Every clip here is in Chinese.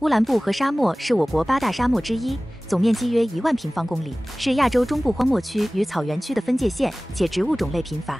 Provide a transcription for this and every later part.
乌兰布和沙漠是我国八大沙漠之一，总面积约一万平方公里，是亚洲中部荒漠区与草原区的分界线，且植物种类贫乏。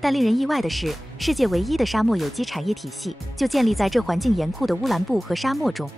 但令人意外的是，世界唯一的沙漠有机产业体系就建立在这环境严酷的乌兰布和沙漠中。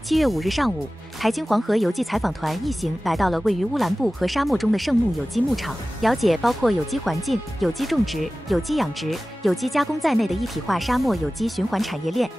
七月五日上午，台青黄河游记采访团一行来到了位于乌兰布和沙漠中的圣木有机牧场，了解包括有机环境、有机种植、有机养殖、有机加工在内的一体化沙漠有机循环产业链。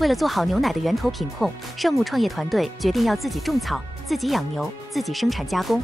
为了做好牛奶的源头品控，圣木创业团队决定要自己种草、自己养牛、自己生产加工。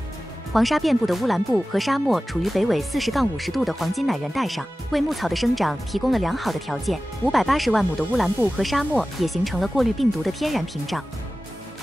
黄沙遍布的乌兰布和沙漠处于北纬四十杠五十度的黄金奶源带上，为牧草的生长提供了良好的条件。五百八十万亩的乌兰布和沙漠也形成了过滤病毒的天然屏障。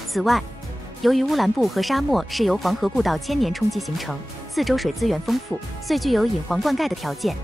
此外，由于乌兰布和沙漠是由黄河故道千年冲积形成，四周水资源丰富，遂具有引黄灌溉的条件。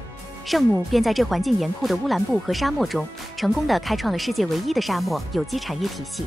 圣母便在这环境严酷的乌兰布和沙漠中，成功的开创了世界唯一的沙漠有机产业体系。